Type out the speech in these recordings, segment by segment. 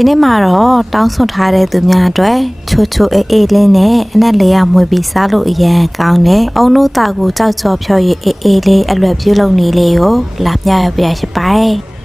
ဒီနေ့မှာတော့တောင်းဆွထားတဲ့သူများအတွက်ချိုချိုအေးအေးလေးနဲ့အနက်လေးရမွေပြီးစားလို့အရန်ကောင်းတယ်။အုံတို့တာကိုကြောက်ကြော်ဖြော်ရည်အေးအေးလေးအလွယ်ပြုလုပ်နေလေးကိုလာပြရပြရှိပါတယ်။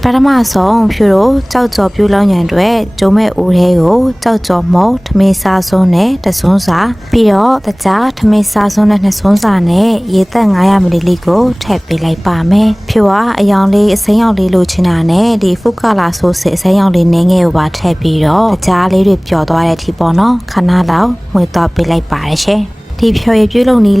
ပထမဆုံးဖြူတို့ကြောက်ကြော်ပြုလုပ်ညံအတွက်ကျုံမဲ့ဦးသေးကိုကြောက်ကြော်မုတ်ထမင်းစားစွန်းနဲ့တစွန်းစာပြီးတော့တကြားထမင်းစားစွန်းနဲ့နှစ်စွန်းစာနဲ့ရေသက်900မီလီလီကိုထည့်ပေးလိုက်ပါမယ်။ဖြူကအယောင်လေးအစိမ်းရောင်လေးလိုချင်တာနဲ့ဒီဖုကလာဆိုးစစ်အစိမ်းရောင်လေးနည်းငယ်ကိုပါထည့်ပြီးတော့တကြားလေးတွေပျော်သွားတဲ့အထိပေါ့နော်ခဏလောက်မှွေတော့ပေးလိုက်ပါတယ်ရှင်။ ဒီဖြော်ရည်ပြုလုပ်နည်း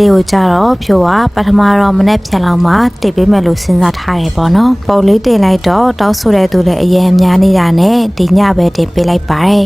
လေးကိုကြတော့ဖြိုကပထမတော့မနဲ့ပြန်လောက်မှတိတ်ပေးမယ်လို့စဉ်းစားထားတယ်ပေါ့နော်ပုံလေးတင်လိုက်တော့တောက်ဆိုတဲ့သူလည်းအရင်များနေတာနဲ့ဒီညပဲတင်ပေးလိုက်ပါတယ်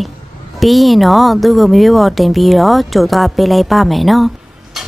ပြီးရင်တော့သူ့ကိုမြေပေါ်တင်ပြီးတော့ကြိုသွားပေးလိုက်ပါမယ်နော်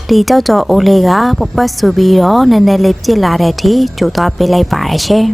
ဒီကြောက်ကြော်အိုးလေးကပပွက်ဆူပြီးတော့နည်းနည်းလေးပြစ်လာတဲ့အထိကြိုသွားပေးလိုက်ပါတယ်ရှင်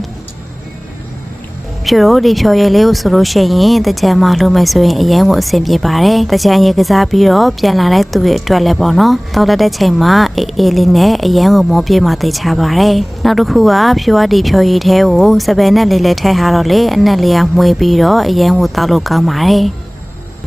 ဖြိုတို့ဒီဖြော်ရည်လေးကိုဆိုလို့ရှိရင်တကြံမှာလုပ်မယ်ဆိုရင်အရင်ကိုအဆင်ပြေပါတယ်တကြံရေကစားပြီးတော့ပြန်လာတဲ့သူရဲ့အတွက်လည်းပေါ့နော်တောက်လက်တဲ့ချိန်မှာအေးအေးလေးနဲ့အရင်ကိုမောပြေးမှသိချပါတယ်နောက်တစ်ခုကဖြိုကဒီဖြော်ရည်ထဲကိုစပယ်နဲ့လေးလေးထည့်ထားတော့လေအနက်လေးကမှွေပြီးတော့အရင်ကိုတောက်လို့ကောင်းပါတယ်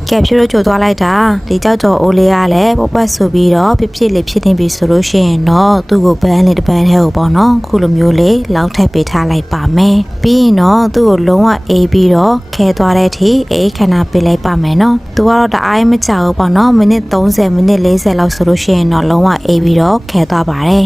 ကဲဖြိုးတို့ကြိုသွားလိုက်တာဒီကြောက်ကြော်အိုးလေးကလည်းပပွက်ဆူပြီးတော့ပြပြလေးဖြစ်နေပြီဆိုလို့ရှိရင်တော့သူ့ကိုပန်းလေးတစ်ပန်းထဲကိုပေါ့နော်ခုလိုမျိုးလေးလောင်းထည့်ပေးထားလိုက်ပါမယ်ပြီးရင်တော့သူ့ကိုလုံးဝအေးပြီးတော့ခဲသွားတဲ့အထိအေးခဏပေးလိုက်ပါမယ်နော်သူကတော့တအားမကြောက်ဘူးပေါ့နော်မိနစ်30မိနစ်40လောက်ဆိုလို့ရှိရင်တော့လုံးဝအေးပြီးတော့ခဲသွားပါတယ်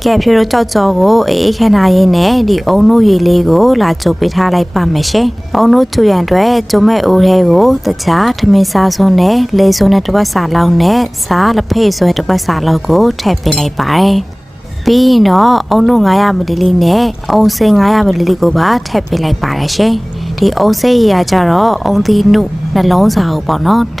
ကဲဖြိုးတို့ကြောက်ကြောကိုအေးအေးခဏရင်းနဲ့ဒီအုံနုရေလေးကိုလာကြိုပေးထားလိုက်ပါမယ်ရှင်။အုံနုချူရန်အတွက်ကျုံမဲ့အိုးထဲကိုတခြားထမင်းစားစွန်းနဲ့လေစွန်းနဲ့တစ်ပတ်စာလောက်နဲ့စားလက်ဖေးဆွဲတစ်ပတ်စာလောက်ကိုထည့်ပေးလိုက်ပါတယ်။ပြီးရင်တော့အုံနု900မီလီလီနဲ့အုံစိန်900မီလီလီကိုပါထည့်ပေးလိုက်ပါတယ်ရှင်။ဒီအုံစိတ်ရကြတော့အုံသီးနုနှလုံးစာကိုပေါ့နော်ထ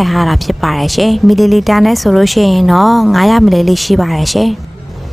ည့်ထားတာဖြစ်ပါတယ်ရှင်။မီလီလီတာနဲ့ဆိုလို့ရှိရင်တော့900မီလီလီရှိပါတယ်ရှင်။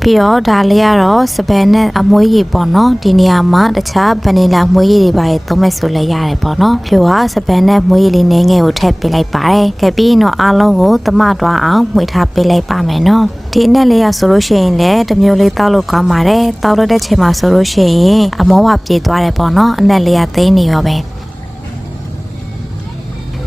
ပြီးတော့ဒါလေးကတော့စပယ်နဲ့အမွှေးရည်ပေါ့နော်ဒီနေရာမှာတခြားဗနီလာမွှေးရည်တွေပါသုံးမဲ့ဆိုလည်းရတယ်ပေါ့နော်ဖြိုကစပယ်နဲ့မွှေးရည်လေးနည်းငယ်ကိုထည့်ပေးလိုက်ပါတယ်ကဲပြီးရင်တော့အားလုံးကိုသမတွားအောင်မှွေထားပေးလိုက်ပါမယ်နော်ဒီအနက်လေးရဆိုလို့ရှိရင်လည်းတစ်မျိုးလေးတောက်လို့ကောင်းပါတယ်တောက်လို့တဲ့ချိန်မှာဆိုလို့ရှိရင်အမောဝပြေသွားတယ်ပေါ့နော်အနက်လေးရသိမ်းနေရောပဲ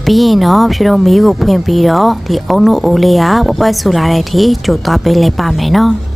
ပြီးရင်တော့ဖြူတို့မီးကိုဖွင့်ပြီးတော့ဒီအုံနုအိုးလေးကပပွက်ဆူလာတဲ့အထိကြိုသွားပေးလိုက်ပါမယ်နော်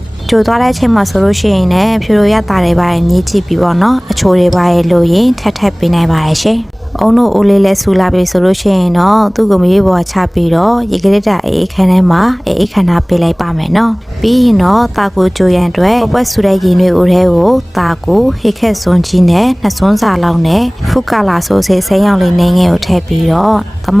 ကြိုသွားတဲ့အချိန်မှာဆိုလို့ရှိရင်လည်းဖြူတို့ရတာတွေပါညှိကြည့်ပြီးပေါ့နော်အချိုတွေပါရဲ့လို့ရင်ထက်ထက်ပေးနိုင်ပါရဲ့ရှင်အုံနုအိုးလေးလဲဆူလာပြီဆိုလို့ရှိရင်တော့သူ့ကိုမီးပေါ်ချပြီးတော့ရေကလေးတာအေးခန်းထဲမှာအေးခန်းထားပေးလိုက်ပါမယ်နော် ပြီးရင်တော့တာကိုကြိုရန်အတွက်ပပွက်ဆူတဲ့ရင်တွေအိုးထဲကိုတာကိုဟိခက်စွန်ကြီးနဲ့နှစ်စွန်းစာလောက်နဲ့ဖုကလာဆိုစေစိမ်းရောင်လေးနည်းငယ်ကိုထည့်ပြီးတော့သမ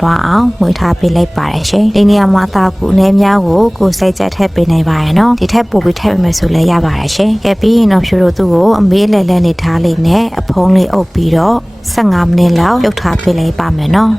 တွားအောင်မှွေထားပေးလိုက်ပါတယ်ရှင်ဒီနေရာမှာတာကူအနည်းများကိုကိုယ်စိတ်ကြက်ထည့်ပေးနိုင်ပါရဲ့နော်ဒီထက်ပိုပြီးထည့်ပေးမယ်ဆိုလည်းရပါတယ်ရှင်ကဲပြီးရင်တော့ဖြူတို့သူ့ကိုအမေးလဲလဲနေထားလေးနဲ့အဖုံးလေးအုပ်ပြီးတော့15မိနစ်လောက်ပြုတ်ထားပေးလိုက်ပါမယ်နော်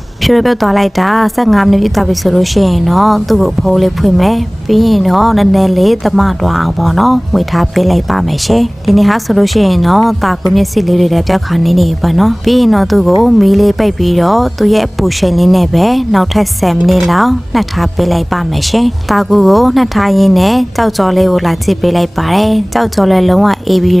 ဖြူရပြုတ်သွားလိုက်တာ15မိနစ်ပြည့်သွားပြီဆိုလို့ရှိရင်တော့သူ့ကိုအဖိုးလေးဖွင့်မယ်ပြီးရင်တော့နည်းနည်းလေးသမတွားအောင်ပေါ့နော်မှွေထားပေးလိုက်ပါမယ်ရှင်ဒီနေ့ဟာဆိုလို့ရှိရင်တော့တာကူမျက်စိလေးတွေလည်းပြောက်ခါနေနေပါနော်ပြီးရင်တော့သူ့ကိုမီးလေးပိတ်ပြီးတော့သူ့ရဲ့အပူရှိန်လေးနဲ့ပဲနောက်ထပ်10မိနစ်လောက်နှက်ထားပေးလိုက်ပါမယ်ရှင်တာကူကိုနှက်ထားရင်းနဲ့ကြောက်ကြော်လေးကိုလာကြည့်ပေးလိုက်ပါတယ်ကြောက်ကြော်လေးလုံးဝအေးပြီး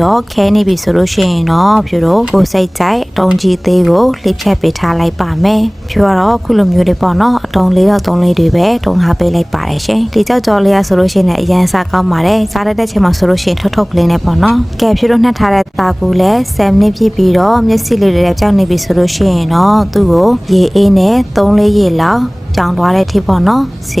တော့ခဲနေပြီဆိုလို့ရှိရင်တော့ဖြူတို့ကိုစိတ်ကြိုက်တုံးကြီးသေးကိုလှိဖြတ်ပေးထားလိုက်ပါမယ်ဖြူကတော့ခုလိုမျိုးလေးပေါ့နော်အတုံးလေးတော့တုံးလေးတွေပဲတုံးထားပေးလိုက်ပါတယ်ရှင်ဒီကြောက်ကြော်လေးကဆိုလို့ရှိရင်လည်းအရန်စားကောင်းပါတယ်စားရတဲ့ချိန်မှာဆိုလို့ရှိရင်ထုတ်ထုတ်ကလေးနဲ့ပေါ့နော်ကဲဖြူတို့နှက်ထားတဲ့တာကူလည်း10မိနစ်ပြည့်ပြီးတော့မျက်စိလေးတွေလည်းကြောက်နေပြီဆိုလို့ရှိရင်တော့သူ့ကိုရေအေးနဲ့3လေးရေလောက် ကြောင်သွားတဲ့ထိပေါ့နော်စီ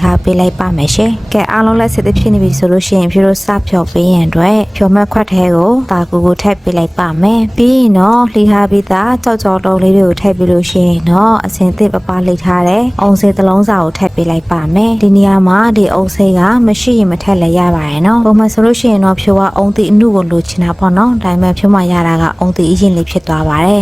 ထားပေးလိုက်ပါမယ်ရှင်ကဲအားလုံးလည်းစစ်သဖြစ်နေပြီဆိုလို့ရှိရင်ဖြူတို့စဖြော်ပေးရန်အတွက်ဖြော်မက်ခွက်ထဲကိုတာကူကိုထည့်ပေးလိုက်ပါမယ်ပြီးရင်တော့လှီထားပြီးသားကြောက်ကြော်တုံးလေးတွေကိုထည့်ပေးလို့ရှိရင်တော့အစင်သစ်ပပလိထားတဲ့အုံစေးတစ်လုံးစာကိုထည့်ပေးလိုက်ပါမယ်ဒီနေရာမှာဒီအုံစေးကမရှိရင်မထည့်လည်းရပါရဲ့နော်ပုံမှန်ဆိုလို့ရှိရင်တော့ဖြိုကအုံတီအနုကိုလိုချင်တာပေါ့နော်ဒါပေမဲ့ဖြိုမှရတာကအုံတီအရင်လေးဖြစ်သွားပါတယ်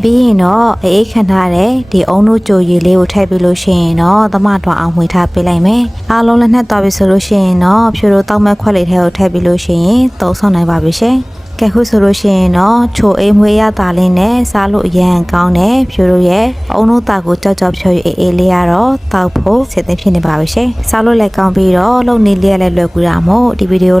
ပြီးရင်တော့အေးခန့်ထားတဲ့ဒီအုံတို့ကြိုရည်လေးကိုထည့်ပေးလို့ရှိရင်တော့သမတွားအောင်ဝေထားပေးလိုက်မယ်အားလုံးလည်းနှက်သွားပြီဆိုလို့ရှိရင်တော့ဖြိုတို့တောက်မဲ့ခွက်လေးထဲကိုထည့်ပေးလို့ရှိရင်သုံးဆောင်နိုင်ပါပြီရှင်ကဲခုဆိုလို့ရှိရင်တော့ချိုအိမ်မွေးရတာလေးနဲ့စားလို့အရန်ကောင်းတယ်ဖြိုတို့ရဲ့အုံတို့တာကိုကြောက်ကြောက်ဖြိုအေးအေးလေးရတော့တောက်ဖို့စစ်သင့်ဖြစ်နေပါပြီရှင်စားလို့လည်းကောင်းပြီးတော့လုံနေလေးရလည်းလွယ်ကူတာမို့ဒီဗီဒီယို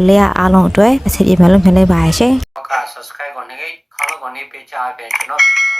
လေးကအားလုံးအတွက်အစီအပြေမဲ့လို့မြင်လိုက်ပါရရှင် Oka subscribe ကိုနေခဲ့ခေါင်းလို့ကိုနေနေပေးချာပဲကျွန်တော်ပြည်သူ